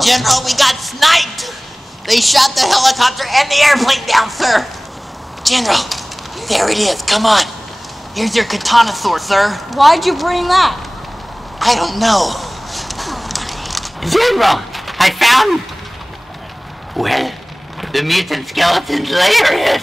General! General, we got sniped! They shot the helicopter and the airplane down, sir! General, there it is, come on. Here's your katana sword, sir. Why'd you bring that? I don't know. General, I found Well, the mutant skeleton's lair is.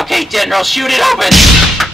Okay, General, shoot it open.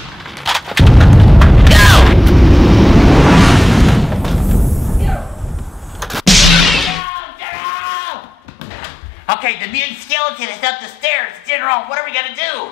Okay, the mutant skeleton is up the stairs. General, what are we gonna do?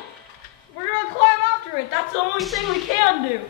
We're gonna climb after it. That's the only thing we can do.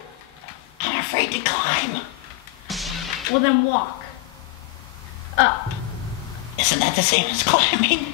I'm afraid to climb. Well, then walk. Up. Isn't that the same as climbing?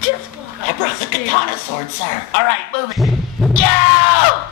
Just walk. I brought the katana sword, sir. All right, move it. Go!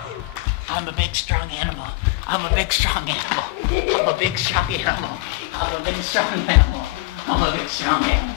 I'm a big, strong animal. I'm a big, strong animal. I'm a big, strong animal. I'm a big, strong animal. I'm a big, strong animal.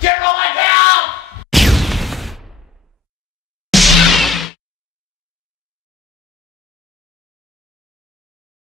General, watch out!